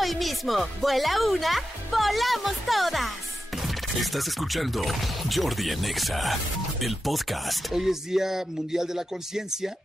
hoy mismo. Vuela una, volamos todas. Estás escuchando Jordi Anexa, el podcast. Hoy es Día Mundial de la Conciencia.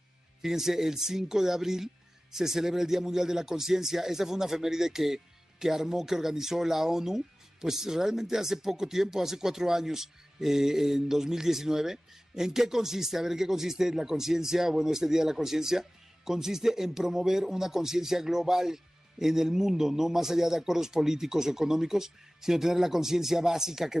Fíjense, el 5 de abril se celebra el Día Mundial de la Conciencia. Esa fue una efeméride que, que armó, que organizó la ONU, pues realmente hace poco tiempo, hace cuatro años, eh, en 2019. ¿En qué consiste? A ver, ¿en qué consiste la conciencia? Bueno, este Día de la Conciencia consiste en promover una conciencia global en el mundo, no más allá de acuerdos políticos o económicos, sino tener la conciencia básica que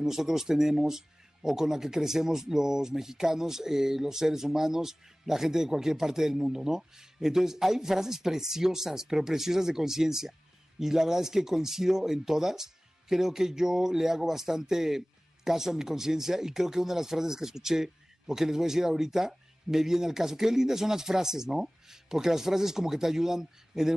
nosotros tenemos o con la que crecemos los mexicanos, eh, los seres humanos, la gente de cualquier parte del mundo, ¿no? Entonces, hay frases preciosas, pero preciosas de conciencia. Y la verdad es que coincido en todas. Creo que yo le hago bastante caso a mi conciencia y creo que una de las frases que escuché, o que les voy a decir ahorita, me viene al caso. Qué lindas son las frases, ¿no? Porque las frases como que te ayudan en el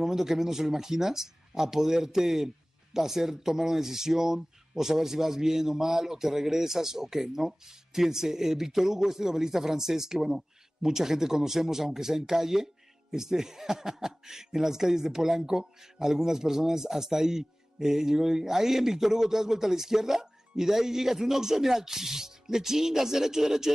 momento que menos lo imaginas a poderte hacer tomar una decisión o saber si vas bien o mal o te regresas o qué, ¿no? Fíjense, eh, Víctor Hugo, este novelista francés que, bueno, mucha gente conocemos, aunque sea en calle, este, en las calles de Polanco, algunas personas hasta ahí eh, llegó, ahí en Víctor Hugo te das vuelta a la izquierda y de ahí llegas un oxo, mira, le chingas derecho, derecho,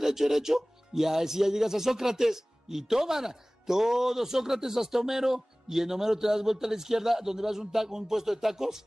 derecho, derecho, y así ya llegas a Sócrates y toman todo Sócrates hasta Homero y en Homero te das vuelta a la izquierda donde vas a un, un puesto de tacos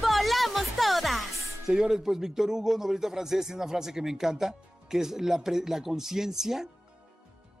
¡Volamos todas! Señores, pues Víctor Hugo, novelista francés, tiene una frase que me encanta, que es la, la conciencia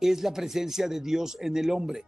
es la presencia de Dios en el hombre.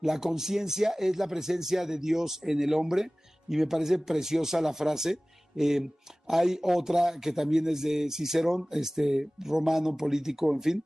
La conciencia es la presencia de Dios en el hombre y me parece preciosa la frase. Eh, hay otra que también es de Cicerón, este romano, político, en fin.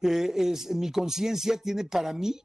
es mi conciencia tiene para mí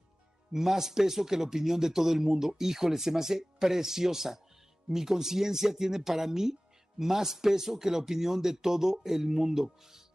más peso que la opinión de todo el mundo. Híjole, se me hace preciosa mi conciencia tiene para mí más peso que la opinión de todo el mundo.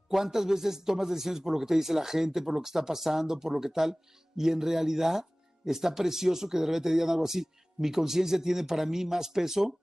¿Cuántas veces tomas decisiones por lo que te dice la gente, por lo que está pasando, por lo que tal? Y en realidad está precioso que de repente te digan algo así. Mi conciencia tiene para mí más peso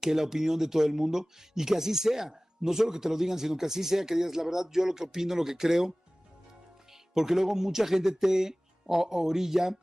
que la opinión de todo el mundo y que así sea. No solo que te lo digan, sino que así sea, que digas la verdad, yo lo que opino, lo que creo. Porque luego mucha gente te orilla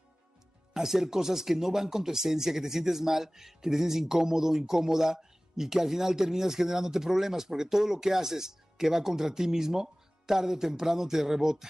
hacer cosas que no van con tu esencia, que te sientes mal, que te sientes incómodo, incómoda y que al final terminas generándote problemas, porque todo lo que haces que va contra ti mismo, tarde o temprano te rebota.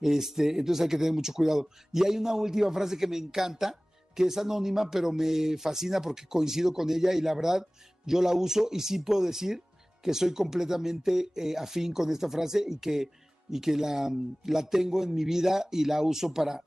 Este, entonces hay que tener mucho cuidado. Y hay una última frase que me encanta, que es anónima, pero me fascina porque coincido con ella y la verdad yo la uso y sí puedo decir que soy completamente eh, afín con esta frase y que, y que la, la tengo en mi vida y la uso para,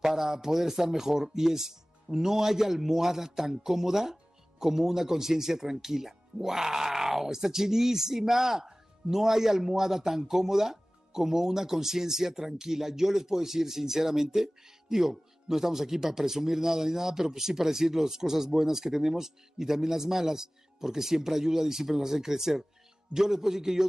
para poder estar mejor y es, no hay almohada tan cómoda como una conciencia tranquila. ¡Wow! Está chidísima. No hay almohada tan cómoda como una conciencia tranquila. Yo les puedo decir sinceramente, digo, no estamos aquí para presumir nada ni nada, pero pues sí para decir las cosas buenas que tenemos y también las malas, porque siempre ayudan y siempre nos hacen crecer. Yo les puedo decir que yo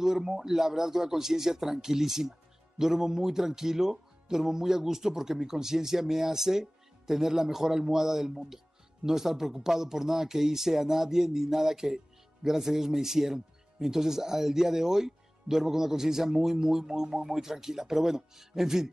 duermo, la verdad, con una conciencia tranquilísima. Duermo muy tranquilo, duermo muy a gusto porque mi conciencia me hace tener la mejor almohada del mundo. No estar preocupado por nada que hice a nadie ni nada que, gracias a Dios, me hicieron. Entonces, al día de hoy, duermo con una conciencia muy, muy, muy, muy, muy tranquila. Pero bueno, en fin.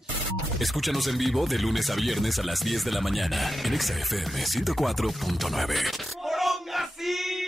Escúchanos en vivo de lunes a viernes a las 10 de la mañana en XFM 104.9.